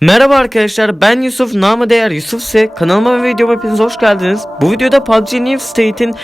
Merhaba arkadaşlar ben Yusuf namı değer Yusuf ise kanalıma ve videoma hepiniz hoş geldiniz. Bu videoda PUBG New State'in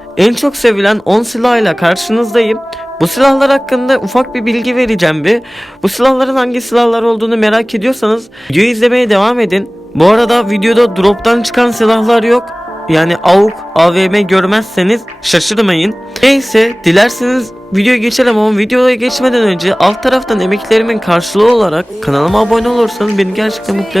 en çok sevilen 10 silahıyla karşınızdayım. Bu silahlar hakkında ufak bir bilgi vereceğim ve bu silahların hangi silahlar olduğunu merak ediyorsanız videoyu izlemeye devam edin. Bu arada videoda droptan çıkan silahlar yok. Yani AUK, AVM görmezseniz şaşırmayın. Neyse dilerseniz videoya geçelim ama videoya geçmeden önce alt taraftan emeklerimin karşılığı olarak kanalıma abone olursanız beni gerçekten mutlu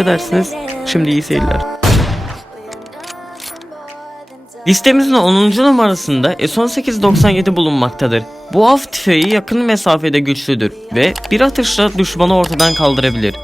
edersiniz. Şimdi iyi seyirler. Listemizin 10. numarasında S1897 bulunmaktadır. Bu av tüfeği yakın mesafede güçlüdür ve bir atışla düşmanı ortadan kaldırabilir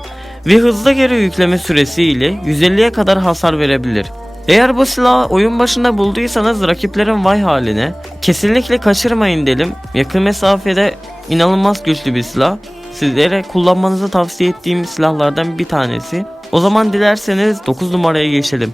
ve hızlı geri yükleme süresi ile 150'ye kadar hasar verebilir. Eğer bu silahı oyun başında bulduysanız rakiplerin vay haline kesinlikle kaçırmayın derim. Yakın mesafede inanılmaz güçlü bir silah. Sizlere kullanmanızı tavsiye ettiğim silahlardan bir tanesi. O zaman dilerseniz 9 numaraya geçelim.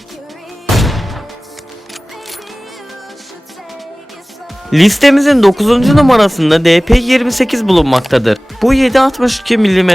Listemizin 9. numarasında DP28 bulunmaktadır. Bu 7.62 mm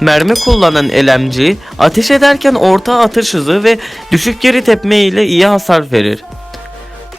mermi kullanan LMG ateş ederken orta atış hızı ve düşük geri tepme ile iyi hasar verir.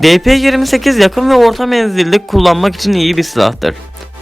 DP28 yakın ve orta menzilli kullanmak için iyi bir silahtır.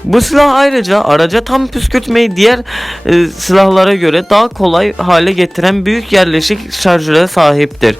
Bu silah ayrıca araca tam püskürtmeyi diğer e, silahlara göre daha kolay hale getiren büyük yerleşik şarjöre sahiptir.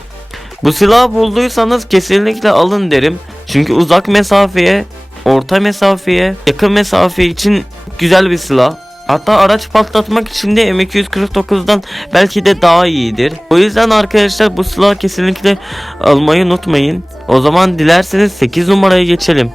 Bu silahı bulduysanız kesinlikle alın derim. Çünkü uzak mesafeye, orta mesafeye, yakın mesafe için güzel bir silah. Hatta araç patlatmak için de M249'dan belki de daha iyidir. O yüzden arkadaşlar bu silahı kesinlikle almayı unutmayın. O zaman dilerseniz 8 numaraya geçelim.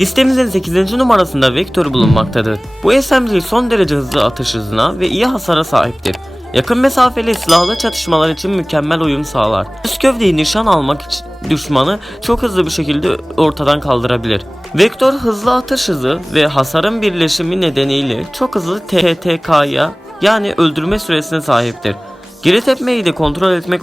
Listemizin 8. numarasında Vektör bulunmaktadır. Bu SMG son derece hızlı atış hızına ve iyi hasara sahiptir. Yakın mesafeli silahlı çatışmalar için mükemmel uyum sağlar. Üst gövdeyi nişan almak için düşmanı çok hızlı bir şekilde ortadan kaldırabilir. Vektör hızlı atış hızı ve hasarın birleşimi nedeniyle çok hızlı TTK'ya yani öldürme süresine sahiptir. Geri tepmeyi de kontrol etmek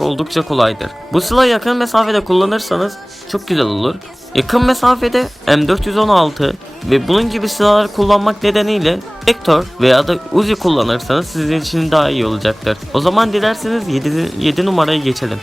oldukça kolaydır. Bu silahı yakın mesafede kullanırsanız çok güzel olur. Yakın mesafede M416 ve bunun gibi silahlar kullanmak nedeniyle Vektör veya da Uzi kullanırsanız sizin için daha iyi olacaktır. O zaman dilerseniz 7, 7 numarayı geçelim.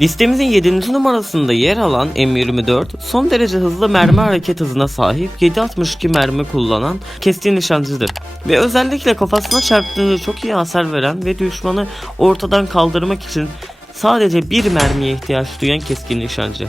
Listemizin 7. numarasında yer alan M24 son derece hızlı mermi hareket hızına sahip 7.62 mermi kullanan keskin nişancıdır. Ve özellikle kafasına çarptığı çok iyi hasar veren ve düşmanı ortadan kaldırmak için sadece bir mermiye ihtiyaç duyan keskin nişancı.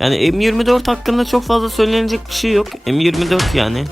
Yani M24 hakkında çok fazla söylenecek bir şey yok. M24 yani.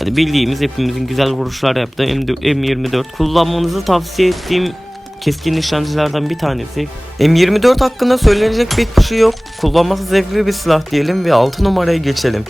Yani bildiğimiz hepimizin güzel vuruşlar yaptığı M24 kullanmanızı tavsiye ettiğim keskin nişancılardan bir tanesi. M24 hakkında söylenecek bir şey yok. Kullanması zevkli bir silah diyelim ve 6 numaraya geçelim.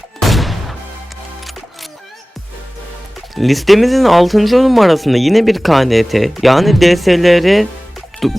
Listemizin 6. numarasında yine bir KNT yani DSLR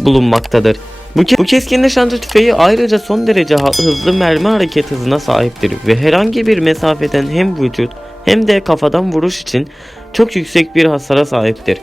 bulunmaktadır. Bu, ke- bu keskin nişancı tüfeği ayrıca son derece hızlı mermi hareket hızına sahiptir ve herhangi bir mesafeden hem vücut hem de kafadan vuruş için çok yüksek bir hasara sahiptir.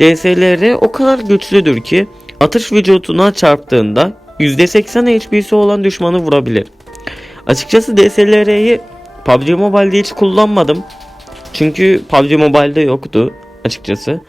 DSLR o kadar güçlüdür ki atış vücuduna çarptığında %80 HP'si olan düşmanı vurabilir. Açıkçası DSLR'yi PUBG Mobile'de hiç kullanmadım. Çünkü PUBG Mobile'de yoktu açıkçası.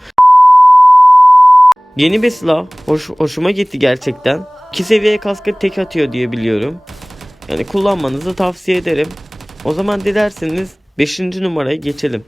Yeni bir silah. Hoş, hoşuma gitti gerçekten. 2 seviye kaskı tek atıyor diye biliyorum. Yani kullanmanızı tavsiye ederim. O zaman dilerseniz 5. numaraya geçelim.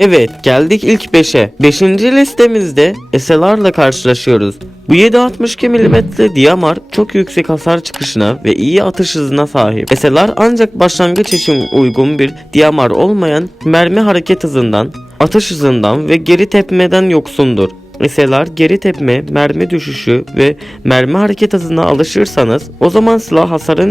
Evet geldik ilk 5'e. 5. listemizde SLR'la karşılaşıyoruz. Bu 7.62 mm Diamar çok yüksek hasar çıkışına ve iyi atış hızına sahip. SLR ancak başlangıç için uygun bir Diamar olmayan mermi hareket hızından, atış hızından ve geri tepmeden yoksundur. SLR geri tepme, mermi düşüşü ve mermi hareket hızına alışırsanız o zaman silah hasarı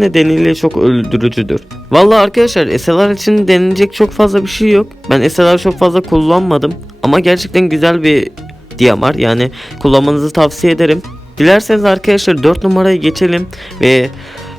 nedeniyle çok öldürücüdür. Vallahi arkadaşlar SLR için denilecek çok fazla bir şey yok. Ben SLR çok fazla kullanmadım ama gerçekten güzel bir DMR yani kullanmanızı tavsiye ederim. Dilerseniz arkadaşlar 4 numaraya geçelim ve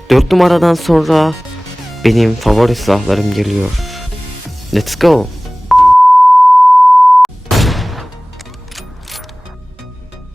4 numaradan sonra benim favori silahlarım geliyor. Let's go.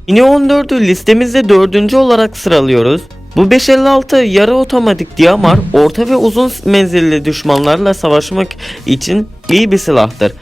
Yine 14'ü listemizde dördüncü olarak sıralıyoruz. Bu 556 yarı otomatik Diamar orta ve uzun menzilli düşmanlarla savaşmak için iyi bir silahtır.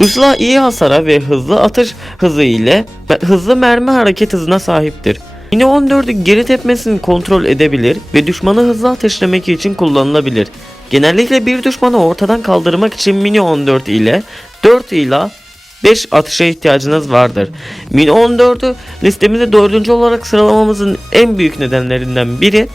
Bu silah iyi hasara ve hızlı atış hızı ile hızlı mermi hareket hızına sahiptir. Mini 14'ü geri tepmesini kontrol edebilir ve düşmanı hızlı ateşlemek için kullanılabilir. Genellikle bir düşmanı ortadan kaldırmak için Mini 14 ile 4 ila 5 atışa ihtiyacınız vardır. Mini 14'ü listemizde 4. olarak sıralamamızın en büyük nedenlerinden biri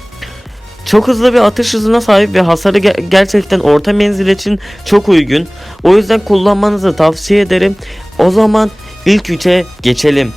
çok hızlı bir atış hızına sahip ve hasarı ge- gerçekten orta menzil için çok uygun. O yüzden kullanmanızı tavsiye ederim. O zaman ilk 3'e geçelim.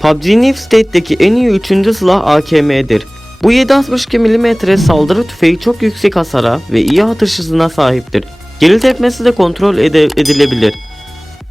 PUBG New State'deki en iyi 3. silah AKM'dir. Bu 7.62 mm saldırı tüfeği çok yüksek hasara ve iyi atış hızına sahiptir. Geri tepmesi de kontrol ede- edilebilir.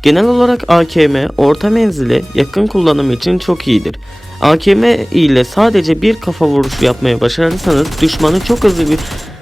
Genel olarak AKM orta menzile yakın kullanım için çok iyidir. AKM ile sadece bir kafa vuruşu yapmaya başarırsanız düşmanı çok hızlı bir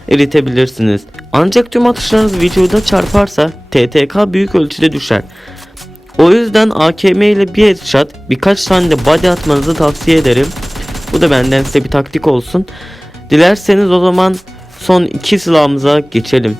eritebilirsiniz. Ancak tüm atışlarınız vücuda çarparsa TTK büyük ölçüde düşer. O yüzden AKM ile bir headshot birkaç tane de body atmanızı tavsiye ederim. Bu da benden size bir taktik olsun. Dilerseniz o zaman son iki silahımıza geçelim.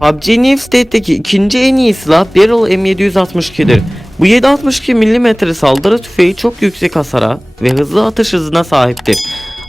PUBG New State'deki ikinci en iyi silah Barrel M762'dir. Bu 762 mm saldırı tüfeği çok yüksek hasara ve hızlı atış hızına sahiptir.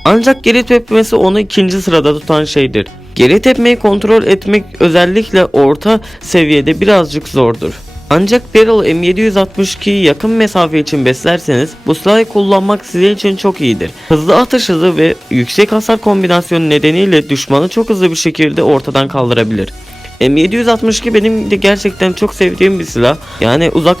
Ancak geri tepmesi onu ikinci sırada tutan şeydir. Geri tepmeyi kontrol etmek özellikle orta seviyede birazcık zordur. Ancak Barrel M762'yi yakın mesafe için beslerseniz bu silahı kullanmak sizin için çok iyidir. Hızlı atış hızı ve yüksek hasar kombinasyonu nedeniyle düşmanı çok hızlı bir şekilde ortadan kaldırabilir. M762 benim de gerçekten çok sevdiğim bir silah. Yani uzak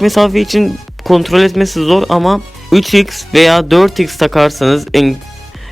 mesafe için kontrol etmesi zor ama 3x veya 4x takarsanız en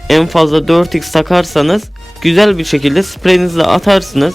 en fazla 4x takarsanız güzel bir şekilde spreyinizle atarsınız.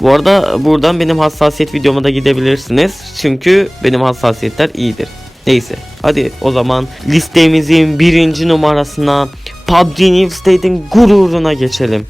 Bu arada buradan benim hassasiyet videoma da gidebilirsiniz. Çünkü benim hassasiyetler iyidir. Neyse hadi o zaman listemizin birinci numarasına PUBG New State'in gururuna geçelim.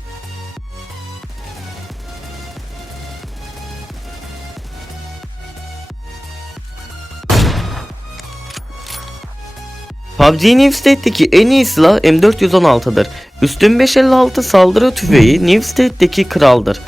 PUBG New State'deki en iyi silah M416'dır. Üstün 556 saldırı tüfeği New State'deki kraldır.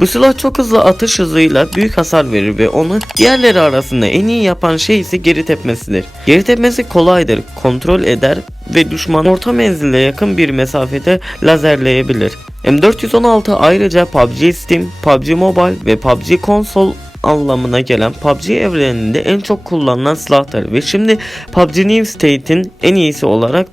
Bu silah çok hızlı atış hızıyla büyük hasar verir ve onu diğerleri arasında en iyi yapan şey ise geri tepmesidir. Geri tepmesi kolaydır, kontrol eder ve düşman orta menzile yakın bir mesafede lazerleyebilir. M416 ayrıca PUBG Steam, PUBG Mobile ve PUBG Konsol anlamına gelen PUBG evreninde en çok kullanılan silahtır ve şimdi PUBG New State'in en iyisi olarak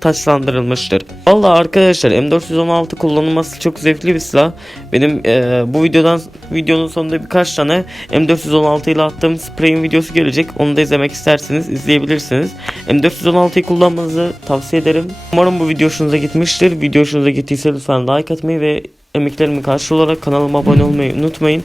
taçlandırılmıştır. Valla arkadaşlar M416 kullanılması çok zevkli bir silah. Benim eee, bu videodan videonun sonunda birkaç tane M416 ile attığım spray'in videosu gelecek. Onu da izlemek isterseniz izleyebilirsiniz. M416'yı kullanmanızı tavsiye ederim. Umarım bu video hoşunuza gitmiştir. Video hoşunuza gittiyse lütfen like atmayı ve emeklerimin karşılığı olarak kanalıma abone olmayı unutmayın.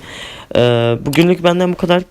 Ee, bugünlük benden bu kadar.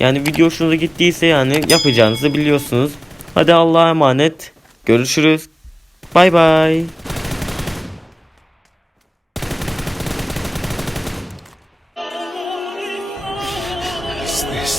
Yani video hoşunuza gittiyse yani yapacağınızı biliyorsunuz. Hadi Allah'a emanet. Görüşürüz. Bay bay.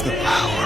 The power